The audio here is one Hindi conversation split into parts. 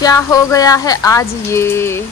क्या हो गया है आज ये?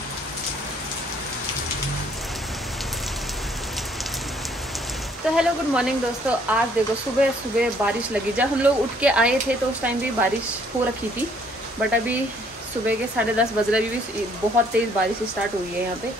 तो हेलो गुड मॉर्निंग दोस्तों। आज देखो, सुबह सुबह बारिश लगी। जब हम लोग उठ के आए थे तो उस टाइम भी बारिश हो रखी थी। बट अभी सुबह के साढ़े दस बज रहे, अभी भी बहुत तेज़ बारिश स्टार्ट हुई है यहाँ पे।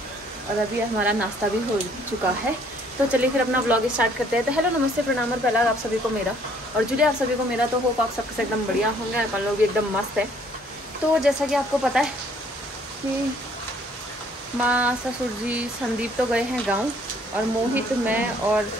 और अभी हमारा नाश्ता भी हो चुका है। तो चलिए फिर अपना ब्लॉग स्टार्ट करते हैं। तो हेलो नमस्ते, प्रणाम और पहला आप सभी को मेरा। और जुड़े आप सभी को मेरा। तो होप आप सबके सबसे एकदम बढ़िया होंगे। अपन लोग भी एकदम मस्त है। तो जैसा कि आपको पता है कि माँ ससुर जी संदीप तो गए हैं गाँव और मोहित मैं और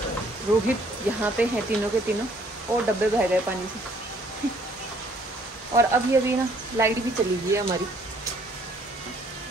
रोहित यहाँ पे हैं तीनों के तीनों और डब्बे बह गए पानी से। और अभी अभी ना लाइट भी चली गई है हमारी।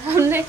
हमने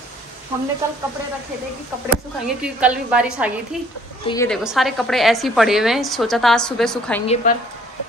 हमने कल कपड़े रखे थे कि कपड़े सुखाएँगे क्योंकि कल भी बारिश आ गई थी। तो ये देखो सारे कपड़े ऐसे ही पड़े हुए हैं। सोचा था आज सुबह सुखाएँगे पर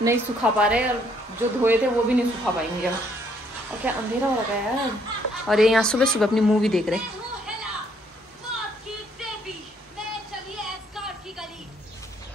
नहीं सुखा पा रहे और जो धोए थे वो भी नहीं सुखा पाएँगे अब। और क्या अंधेरा हो रहा है यार? और ये यहाँ सुबह सुबह अपनी मूवी देख रहे हैं।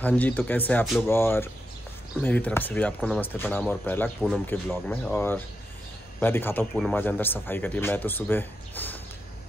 हाँ जी तो कैसे हैं आप लोग? और मेरी तरफ़ से भी आपको नमस्ते प्रणाम और पहला पूनम के ब्लॉग में। और मैं दिखाता हूँ पूनम आज अंदर सफ़ाई करिए मैं तो सुबह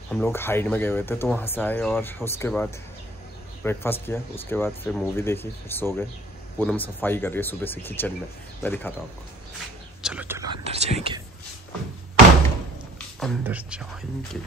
हम लोग हाइड में गए हुए थे तो वहाँ से आए और उसके बाद ब्रेकफास्ट किया। उसके बाद फिर मूवी देखी फिर सो गए। पूनम सफ़ाई कर रही है सुबह से किचन में। मैं दिखाता हूँ आपको। चलो चलो अंदर जाएँगे। अंदर जाएँगे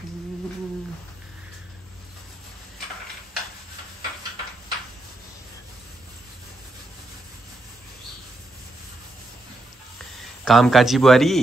काम काजी बुआरी?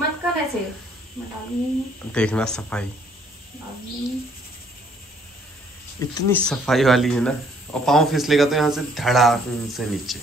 मत कर ऐसे। देखना सफ़ाई। इतनी सफ़ाई वाली है ना। और पाँव फिसलेगा तो यहाँ से धड़ा से नीचे।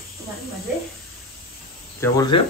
क्या बोल रहे हो?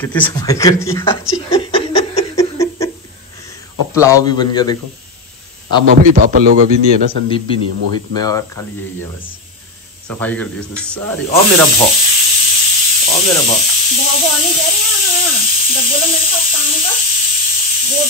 कितनी सफ़ाई कर दी आज? और पुलाव भी बन गया देखो। अब मम्मी पापा लोग अभी नहीं है ना संदीप भी नहीं है मोहित में और खाली यही है बस। सफ़ाई कर दी उसने सारी। और मेरा भाव। और मेरा भाव।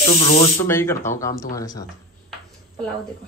तुम रोज तो मैं ही करता हूँ काम तुम्हारे साथ। पुलाव देखो।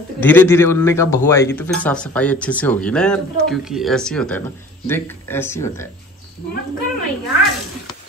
के- धीरे धीरे उनने का बहू आएगी तो फिर साफ़ सफ़ाई अच्छे से होगी ना यार क्योंकि ऐसे ही होता है ना। देख ऐसे होता है। मत कर यार।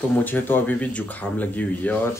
तो मुझे तो अभी भी जुकाम लगी हुई है और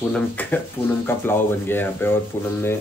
पूनम का पूनम का पुलाव बन गया यहाँ पे और पूनम ने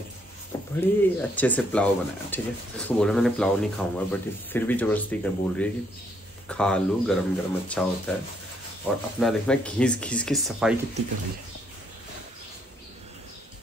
बड़े अच्छे से पुलाव बनाया ठीक है? इसको बोला मैंने पुलाव नहीं खाऊँगा बट फिर भी ज़बरदस्ती कर बोल रही है कि खा लो गरम गरम अच्छा होता है। और अपना देखना घीस घीस की सफ़ाई कितनी कर रही है।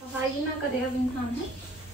सफ़ाई ना करे अब इंसान है?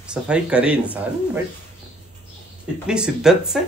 सफ़ाई करे इंसान बट इतनी शिद्दत से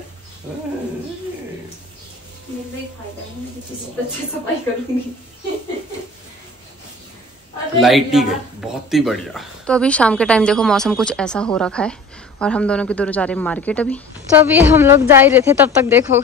मेरा ही फ़ायदा है। मैं किसी से सफ़ाई करूँगी लाइट बहुत ही बढ़िया। तो अभी शाम के टाइम देखो मौसम कुछ ऐसा हो रखा है और हम दोनों के दोनों जा रहे हैं मार्केट अभी। तो अभी हम लोग जा ही रहे थे तब तक देखो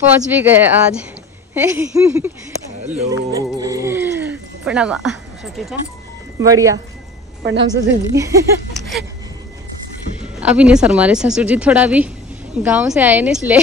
पहुँच भी गए आज। हेलो प्रणाम। बढ़िया। प्रणाम ससुर जी। अभी नहीं सर हमारे ससुर जी थोड़ा अभी। गाँव से आए ना इसलिए।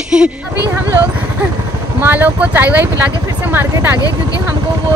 अभी हम लोग माँ लोग को चाय वाय पिला के फिर से मार्केट आ गए, क्योंकि हमको वो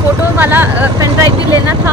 फ़ोटो वाला पेन ड्राइव भी लेना था,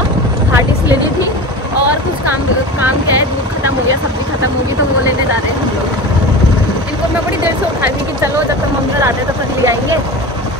हार्ड डिस्क लेनी थी, और कुछ काम काम क्या है दूध खत्म हो गया सब्ज़ी खत्म होगी तो वो लेने जा रहे हैं हम लोग। इनको मैं बड़ी देर से उठाई थी कि चलो, जब तक घर आते तो फिर ले आएँगे।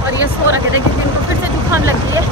और ये सो रखे थे, क्योंकि इनको फिर से जुकाम लग है।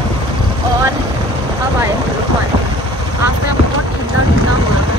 और अब आए हम लोग मार्केट आज में बहुत ठंडा ठंडा हो। रहा है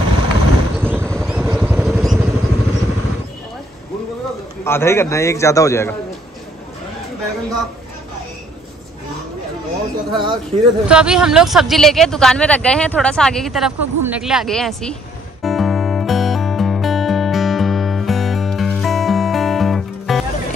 आधा ही करना है एक ज़्यादा हो जाएगा। तो अभी हम लोग सब्ज़ी लेके दुकान में रख गए हैं थोड़ा सा आगे की तरफ़ को घूमने के लिए आ गए हैं ऐसे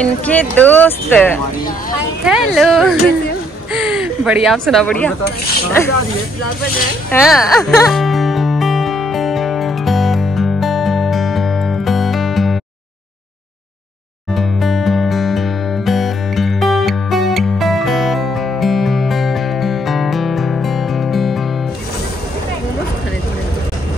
इनके दोस्त। हेलो। बढ़िया आप सुना बढ़िया। हाँ।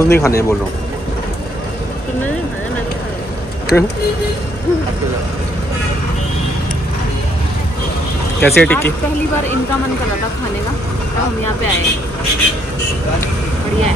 मोमोज नहीं खाने बोल रहा हूँ? कैसी है टिक्की? पहली बार इनका मन कर रहा था खाने का तो हम यहाँ पे आए बढ़िया है।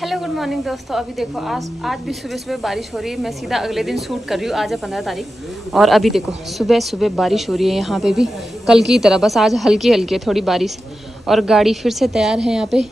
हेलो गुड मॉर्निंग दोस्तों। अभी देखो आज आज भी सुबह सुबह बारिश हो रही है। मैं सीधा अगले दिन शूट कर रही हूँ आज है पंद्रह तारीख। और अभी देखो सुबह सुबह बारिश हो रही है यहाँ पे भी। कल की तरह बस आज हल्की हल्की है थोड़ी बारिश। और गाड़ी फिर से तैयार है यहाँ पे।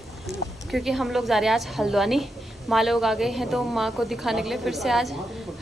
क्योंकि हम लोग जा रहे हैं आज हल्द्वानी। माँ लोग आ गए हैं तो माँ को दिखाने के लिए फिर से आज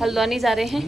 हल्द्वानी जा रहे हैं।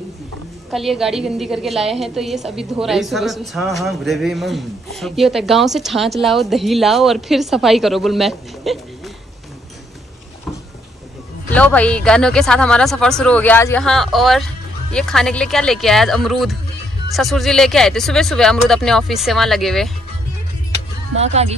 कल ये गाड़ी गंदी करके लाए हैं तो ये अभी धो रहा है सुबह सुबह हाँ ये होता है गाँव से छाछ लाओ दही लाओ और फिर सफ़ाई करो बोल मैं। लो भाई गानों के साथ हमारा सफ़र शुरू हो गया आज यहाँ और ये खाने के लिए क्या लेके आया अमरूद। ससुर जी लेके आए थे सुबह सुबह अमरूद अपने ऑफ़िस से वहाँ लगे हुए। माँ कहाँ गई?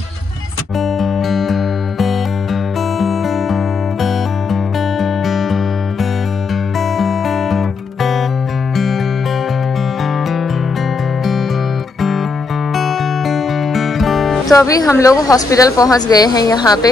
तो अभी हम लोग हॉस्पिटल पहुँच गए हैं यहाँ पे।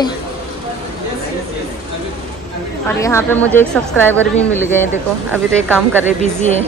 और यहाँ पे मुझे एक सब्सक्राइबर भी मिल गए देखो, अभी तो एक काम कर रहे बिज़ी है।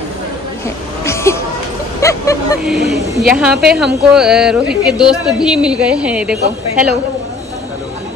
यहाँ पे हमको रोहित के दोस्त भी मिल गए हैं, ये देखो हेलो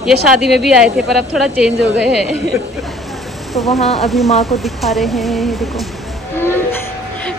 ये शादी में भी आए थे, पर अब थोड़ा चेंज हो गए हैं। तो वहाँ अभी माँ को दिखा रहे हैं, ये देखो।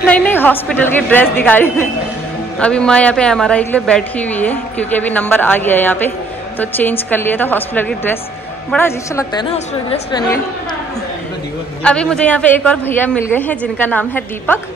नहीं नहीं हॉस्पिटल की ड्रेस दिखा रही है। अभी माँ यहाँ पे एम के लिए बैठी हुई है क्योंकि अभी नंबर आ गया है यहाँ पे तो चेंज कर लिया था हॉस्पिटल की ड्रेस बड़ा अजीब सा लगता है ना हॉस्पिटल की ड्रेस पहन के। अभी मुझे यहाँ पे एक और भैया मिल गए हैं जिनका नाम है दीपक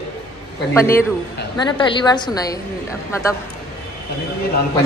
पनेरू। मैंने पहली बार सुना है मतलब।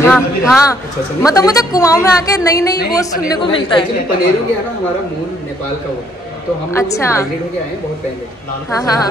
हाँ हाँ। मतलब मुझे कुमाऊं में आके नई नई वो सुनने को मिलता है। पनेरू क्या हमारा मूल नेपाल का वो। तो हम अच्छा। माइग्रेट होके आए बहुत पहले। हाँ हाँ हाँ।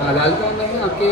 हाँ, लाल में है आपके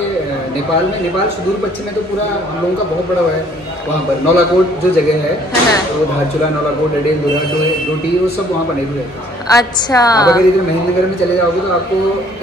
नेपाल में नेपाल सुदूर पश्चिम में तो पूरा हम लोगों का बहुत बड़ा हुआ है। वहाँ पर नौलाकोट जो जगह है हाँ। वो धारचूला नौलाकोट दुरा डोटी वो सब वहाँ पनेरू रहता है। अच्छा। आप अगर इधर महेंद्रनगर में चले जाओगे तो आपको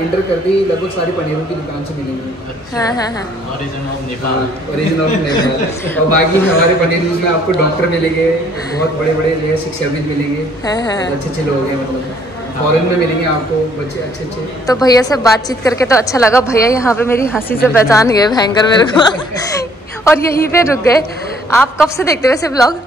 एंटर करते ही लगभग सारी पनीरों की दुकान से मिलेंगी। हाँ हाँ हाँ। ओरिजिन ऑफ़ नेपाल और बाकी हमारे पनीर में आपको डॉक्टर मिलेंगे बहुत बड़े बड़े जो है शिक्षाविद मिलेंगे। हाँ हाँ। अच्छे अच्छे लोग हैं मतलब। फॉरेन में मिलेंगे आपको बच्चे अच्छे अच्छे। तो भैया से बातचीत करके तो अच्छा लगा। भैया यहाँ पे मेरी हँसी से पहचान गए भयंकर मेरे को। और यहीं पे रुक गए। आप कब से देखते वैसे ब्लॉग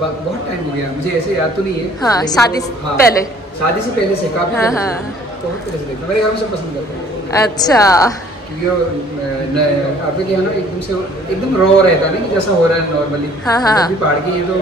बहुत टाइम हो गया। मुझे ऐसे याद तो नहीं है। हाँ, शादी से हाँ, पहले। शादी से पहले से काफ़ी हाँ, हाँ। से। बहुत पहले से देखता मेरे घर में सब पसंद करते हैं। अच्छा। क्योंकि वो न- न- आपके क्या ना एकदम से एकदम रॉ रहता है ना कि जैसा हो रहा है नॉर्मली हाँ, हाँ। पहाड़ की ये तो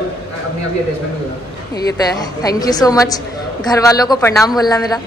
अपने आप अटैचमेंट हो जाता है। ये तो है। थैंक यू सो मच घर वालों को प्रणाम बोलना मेरा।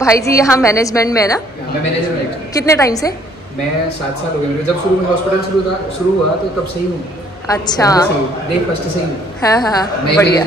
भाई जी यहाँ मैनेजमेंट में है ना? हूँ। कितने टाइम से? मैं सात साल हो गए। जब शुरू में हॉस्पिटल शुरू था शुरू हुआ तो तब से ही हूँ। अच्छा। से फ़र्स्ट से ही हूँ। हाँ बढ़िया।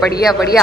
बढ़िया बढ़िया।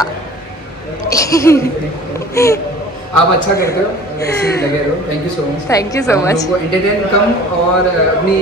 आप अच्छा करते हो। लगे रहो। Thank you so much Thank you so much. को एंटरटेन कम और अपनी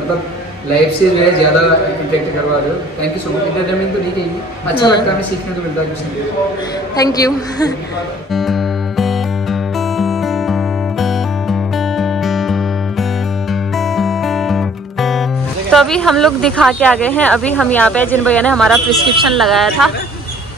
मतलब लाइफ से जो है ज़्यादा इंटरेक्ट करवा रहे हो। Thank you so much entertainment तो नहीं कहेंगे अच्छा लगता है हमें सीखने को मिलता है कुछ थैंक यू तो अभी हम लोग दिखा के आ गए हैं। अभी हम यहाँ पे जिन भैया ने हमारा प्रिस्क्रिप्शन लगाया था।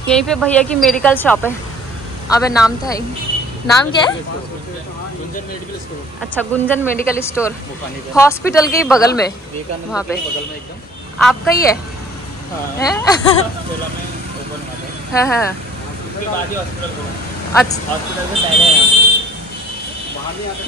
यहीं पे भैया की मेडिकल शॉप है। अब नाम था ही। नाम क्या है? अच्छा गुंजन मेडिकल स्टोर। हॉस्पिटल के ही बगल में। वहाँ पे। आपका ही है? हाँ? हाँ अच्छा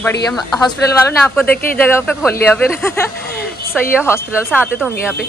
बढ़िया। हॉस्पिटल वालों ने आपको देख के जगह पे खोल लिया फिर। सही है हॉस्पिटल से आते तो होंगे यहाँ पे।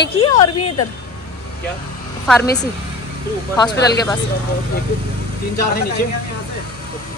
एक ही और भी है इधर? फार्मेसी। हॉस्पिटल के पास। तीन चार है नीचे।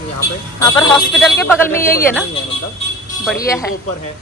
यहाँ पे। हाँ पर हॉस्पिटल के बगल में यही है ना? मतलब। बढ़िया है। है।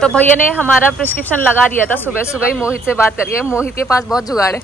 तो भैया ने हमारा प्रिस्क्रिप्शन लगा दिया था सुबह सुबह ही मोहित से बात करिए। मोहित के पास बहुत जुगाड़ है।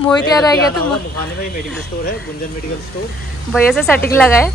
मोहित यहाँ रह गया तो ही मेडिकल स्टोर है गुंजन मेडिकल स्टोर भैया से सेटिंग लगाए।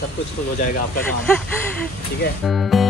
सब कुछ हो जाएगा आपका काम। ठीक है?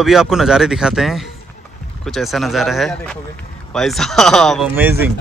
अभी आपको नज़ारे दिखाते हैं। कुछ ऐसा नज़ारा है। भाई साहब अमेजिंग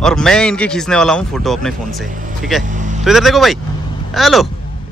और मैं इनकी खींचने वाला हूँ फ़ोटो अपने फ़ोन से ठीक है? तो इधर देखो भाई। हेलो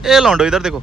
ए लौंडो इधर देखो।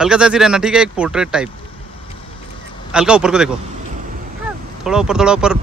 हल्का सा ऐसी रहना ठीक है? एक पोर्ट्रेट टाइप हल्का ऊपर को देखो। थोड़ा ऊपर थोड़ा ऊपर।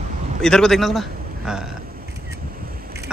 इधर को देखना थोड़ा। हाँ।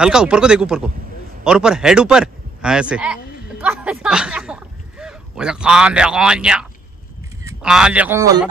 हल्का ऊपर को देखो ऊपर को। और ऊपर हेड ऊपर। हाँ ऐसे। कान देखो देखो बोल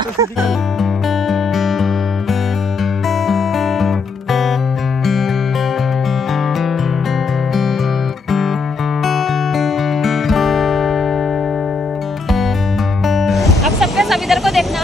अब सबके सब इधर को देखना।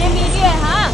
ये वीडियो है हाँ।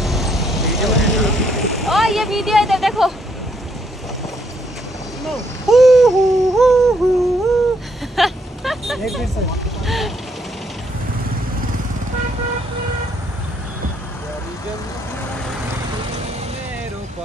ओ ये वीडियो है इधर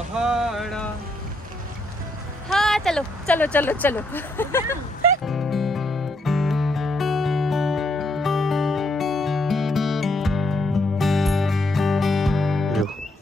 देखो हाँ चलो चलो चलो चलो।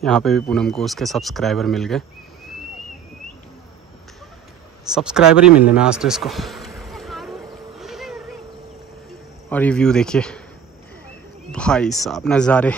यहाँ पे भी पूनम को उसके सब्सक्राइबर मिल गए। सब्सक्राइबर ही मिलने में आज तो इसको। और ये व्यू देखिए। भाई साहब नज़ारे।